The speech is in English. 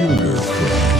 computer crash.